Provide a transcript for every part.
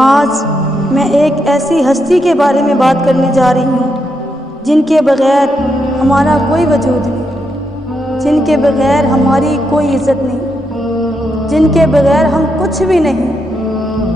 آج میں ایک ایسی ہستی کے بارے میں بات کرنے جا رہی ہوں، جن کے بغیر ہمارا کوئی وجود نہیں، جن کے بغیر ہماری کوئی عزت نہیں، جن کے بغیر ہم کچھ بھی نہیں۔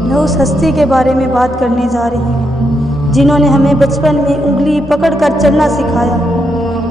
میں اس ہستی کے بارے میں بات کرنے جا رہی ہوں، جنہوں نے ہمیں بچپن میں انگلی پکڑ کر چلنا سکھایا،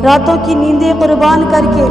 راتوں کی نیندیں قربان کر کے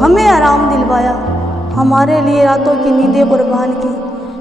ہمیں آرام دلوایا، ہمارے لیے راتوں کی نیندیں قربان کی۔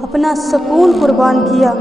اپنا سکون قربان کیا۔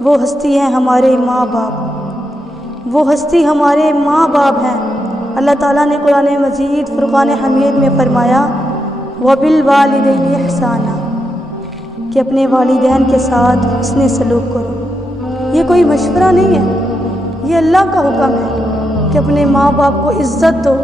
وہ ہستی ہیں ہمارے ماں باپ۔ وہ ہستی ہمارے ماں باپ ہیں۔ اللہ تعالیٰ نے قرآن مجید فرقان حمید میں فرمایا وبل والدین احسانہ کہ اپنے والدین کے ساتھ حسن سلوک کرو۔ یہ کوئی مشورہ نہیں ہے۔ یہ اللہ کا حکم ہے کہ اپنے ماں باپ کو عزت دو،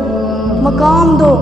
مقام دو،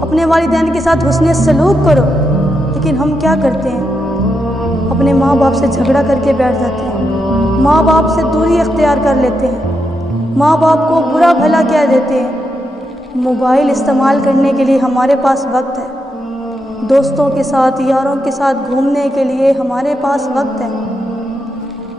اپنے والدین کے ساتھ حسن سلوک کرو۔ لیکن ہم کیا کرتے ہیں؟ اپنے ماں باپ سے جھگڑا کر کے بیٹھ جاتے ہیں۔ ماں باپ سے دوری اختیار کر لیتے ہیں۔ ماں باپ کو برا بھلا کہہ دیتے ہیں۔ موبائل استعمال کرنے کے لیے ہمارے پاس وقت ہے۔ دوستوں کے ساتھ، یاروں کے ساتھ گھومنے کے لیے ہمارے پاس وقت ہے۔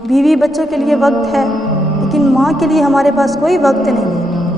بیوی بچوں کے لیے وقت ہے، لیکن ماں کے لیے ہمارے پاس کوئی وقت نہیں ہے۔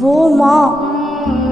وہ ماں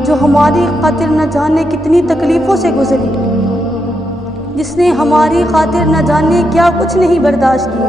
جو ہماری خاطر نہ جانے کتنی تکلیفوں سے گزری۔ جس نے ہماری خاطر نہ جانے کیا کچھ نہیں برداشت کیا۔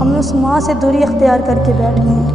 ہم اس ماں سے دوری اختیار کر کے بیٹھ گئے۔ ہیں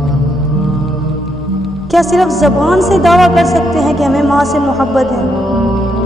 کیا صرف زبان سے دعویٰ کر سکتے ہیں کہ ہمیں ماں سے محبت ہے؟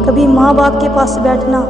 کبھی ماں باپ کے پاس بیٹھنا،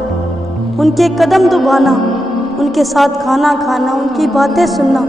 ان کے قدم دبانا، ان کے ساتھ کھانا کھانا، ان کی باتیں سننا،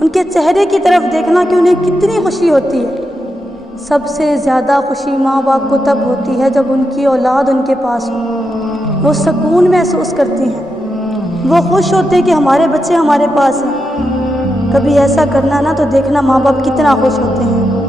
ان کے چہرے کی طرف دیکھنا کہ انہیں کتنی خوشی ہوتی ہے۔ سب سے زیادہ خوشی ماں باپ کو تب ہوتی ہے جب ان کی اولاد ان کے پاس ہو۔ وہ سکون محسوس کرتی ہیں۔ وہ خوش ہوتے کہ ہمارے بچے ہمارے پاس ہیں۔ کبھی ایسا کرنا نا تو دیکھنا ماں باپ کتنا خوش ہوتے ہیں۔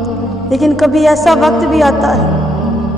لیکن کبھی ایسا وقت بھی آتا ہے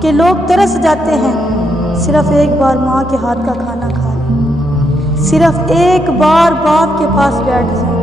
کہ لوگ ترس جاتے ہیں۔ صرف ایک بار ماں کے ہاتھ کا کھانا کھا لیں۔ صرف ایک بار باپ کے پاس بیٹھ جائیں۔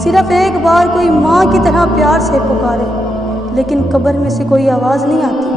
صرف ایک بار کوئی ماں کی طرح پیار سے پکارے۔ لیکن قبر میں سے کوئی آواز نہیں آتی،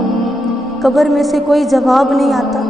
قبر میں سے کوئی جواب نہیں آتا۔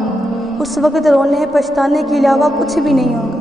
اس وقت رونے پچھتانے کے علاوہ کچھ بھی نہیں ہوگا۔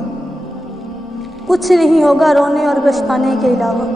کچھ نہیں ہوگا رونے اور پچھتانے کے علاوہ۔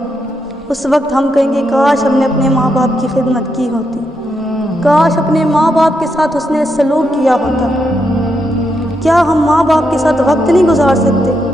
اس وقت ہم کہیں گے، کاش ہم نے اپنے ماں باپ کی خدمت کی ہوتی۔ کاش اپنے ماں باپ کے ساتھ اس نے سلوک کیا ہوتا۔ کیا ہم ماں باپ کے ساتھ وقت نہیں گزار سکتے؟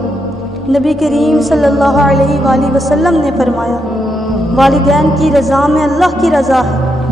نبی کریم صلی اللہ علیہ وآلہ وسلم نے فرمایا والدین کی رضا میں اللہ کی رضا ہے۔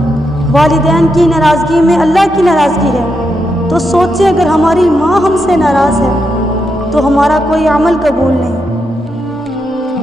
والدین کی ناراضگی میں اللہ کی ناراضگی ہے۔ تو سوچیں اگر ہماری ماں ہم سے ناراض ہے، تو ہمارا کوئی عمل قبول نہیں۔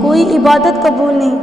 کوئی عبادت قبول نہیں۔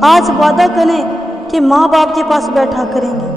آج وعدہ کریں کہ ماں باپ کے پاس بیٹھا کریں گے۔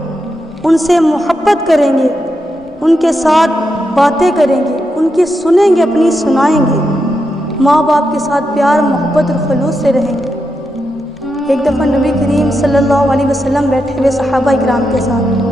ان سے محبت کریں گے۔ ان کے ساتھ باتیں کریں گے۔ ان کی سنیں گے، اپنی سنائیں گے۔ ماں باپ کے ساتھ پیار، محبت اور خلوص سے رہیں گے۔ ایک دفعہ نبی کریم صلی اللہ علیہ وسلم بیٹھے ہوئے صحابہ اکرام کے ساتھ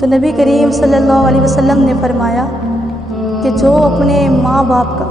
تو نبی کریم صلی اللہ علیہ وسلم نے فرمایا کہ جو اپنے ماں باپ کا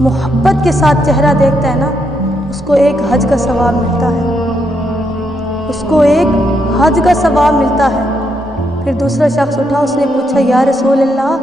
محبت کے ساتھ چہرہ دیکھتا ہے نا، اس کو ایک حج کا ثواب ملتا ہے۔ اس کو ایک حج کا ثواب ملتا ہے۔ پھر دوسرا شخص اٹھا، اس نے پوچھا، یا رسول اللہ،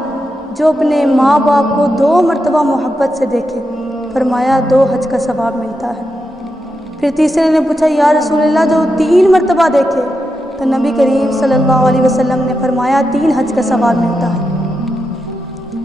جو اپنے ماں باپ کو دو مرتبہ محبت سے دیکھے، فرمایا دو حج کا ثواب ملتا ہے۔ پھر تیسرے نے پوچھا، یا رسول اللہ، جو تین مرتبہ دیکھے، تو نبی کریم صلی اللہ علیہ وسلم نے فرمایا، تین حج کا ثواب ملتا ہے۔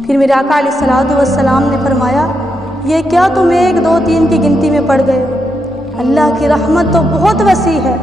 پھر میرے آقا علیہ السلاۃ والسلام نے فرمایا، یہ کیا تم ایک دو تین کی گنتی میں پڑ گئے اللہ کی رحمت تو بہت وسیع ہے۔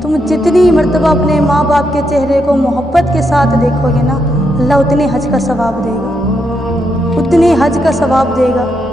تم جتنی مرتبہ اپنے ماں باپ کے چہرے کو محبت کے ساتھ دیکھو گے نا، اللہ اتنے حج کا ثواب دے گا۔ اتنے حج کا ثواب دے گا۔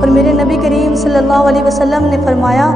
اور میرے نبی کریم صلی اللہ علیہ وسلم نے فرمایا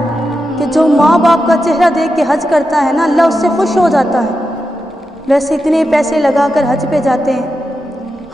کہ جو ماں باپ کا چہرہ دیکھ کے حج کرتا ہے نا، اللہ اس سے خوش ہو جاتا ہے۔ ویسے اتنے پیسے لگا کر حج پہ جاتے ہیں،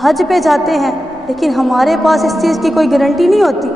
حج پہ جاتے ہیں، لیکن ہمارے پاس اس چیز کی کوئی گارنٹی نہیں ہوتی۔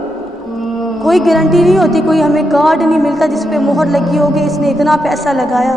کوئی گارنٹی نہیں ہوتی، کوئی ہمیں کارڈ نہیں ملتا جس پہ مہر لگی ہوگی، اس نے اتنا پیسہ لگایا،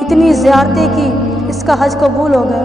اتنی زیارتیں کی، اس کا حج قبول ہو گیا۔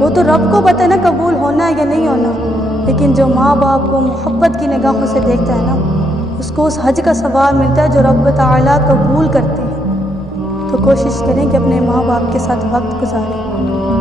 وہ تو رب کو پتہ نا، قبول ہونا ہے یا نہیں ہونا۔ لیکن جو ماں باپ کو محبت کی نگاہوں سے دیکھتا ہے نا، اس کو اس حج کا ثواب ملتا ہے جو رب تعالیٰ قبول کرتے ہیں۔ تو کوشش کریں کہ اپنے ماں باپ کے ساتھ وقت گزاریں۔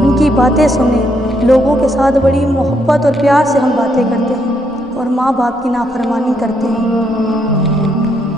ان کی باتیں سنیں۔ لوگوں کے ساتھ بڑی محبت اور پیار سے ہم باتیں کرتے ہیں اور ماں باپ کی نافرمانی کرتے ہیں۔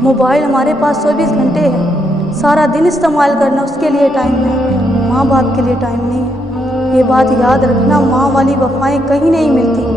موبائل ہمارے پاس چوبیس گھنٹے ہے سارا دن استعمال کرنا اس کے لیے ٹائم ہے۔ ماں باپ کے لیے ٹائم نہیں ہے۔ یہ بات یاد رکھنا ماں والی وفائیں کہیں نہیں ملتی۔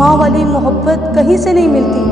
ماں والی محبت کہیں سے نہیں ملتی۔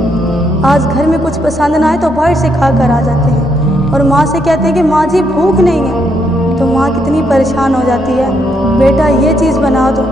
آج گھر میں کچھ پسند نہ آئے تو باہر سے کھا کر آ جاتے ہیں۔ اور ماں سے کہتے ہیں کہ ماں جی بھوک نہیں ہے۔ تو ماں کتنی پریشان ہو جاتی ہے۔ بیٹا یہ چیز بنا دو،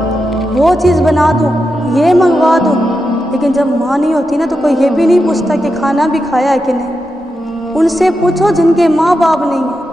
وہ چیز بنا دوں یہ منگوا دوں لیکن جب ماں نہیں ہوتی نا تو کوئی یہ بھی نہیں پوچھتا کہ کھانا بھی کھایا ہے کہ نہیں۔ ان سے پوچھو جن کے ماں باپ نہیں ہیں۔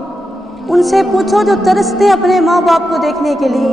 ان سے پوچھو جو ترستے اپنے ماں باپ کو دیکھنے کے لیے۔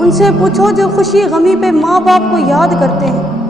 ان سے پوچھو جو خوشی غمی پہ ماں باپ کو یاد کرتے ہیں۔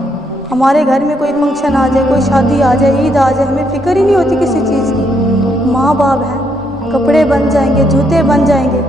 ہمارے گھر میں کوئی فنکشن آ جائے، کوئی شادی آ جائے، عید آ جائے، ہمیں فکر ہی نہیں ہوتی کسی چیز کی۔ ماں باپ ہیں، کپڑے بن جائیں گے، جوتے بن جائیں گے،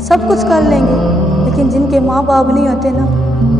سب کچھ کر لیں گے۔ لیکن جن کے ماں باپ نہیں ہوتے نا،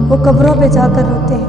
وہ قبروں پہ جا کر روتے ہیں۔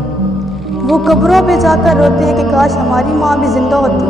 وہ قبروں پہ جا کر روتے ہیں کہ کاش ہماری ماں بھی زندہ ہوتی۔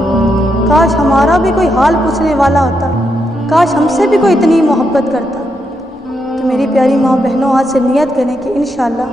کاش ہمارا بھی کوئی حال پوچھنے والا ہوتا۔ کاش ہم سے بھی کوئی اتنی محبت کرتا۔ تو میری پیاری ماں بہنوں، آج سے نیت کریں کہ انشاءاللہ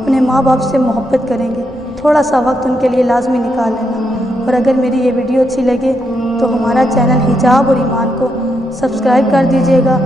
اپنے ماں باپ سے محبت کریں گے۔ تھوڑا سا وقت ان کے لیے لازمی نکال لینا اور اگر میری یہ ویڈیو اچھی لگے تو ہمارا چینل حجاب اور ایمان کو سبسکرائب کر دیجیے گا۔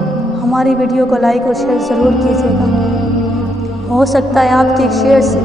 ہماری ویڈیو کو لائک اور شیئر ضرور کیجیے گا۔ ہو سکتا ہے آپ کے ایک شیئر سے،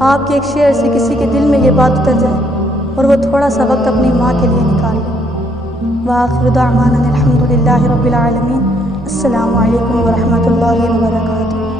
آپ کے ایک شیئر سے کسی کے دل میں یہ بات اتر جائے اور وہ تھوڑا سا وقت اپنی ماں کے لیے نکال لے۔ وآخر دعوانا الحمد للہ رب العالمین۔ السلام علیکم ورحمۃ اللہ وبرکاتہ۔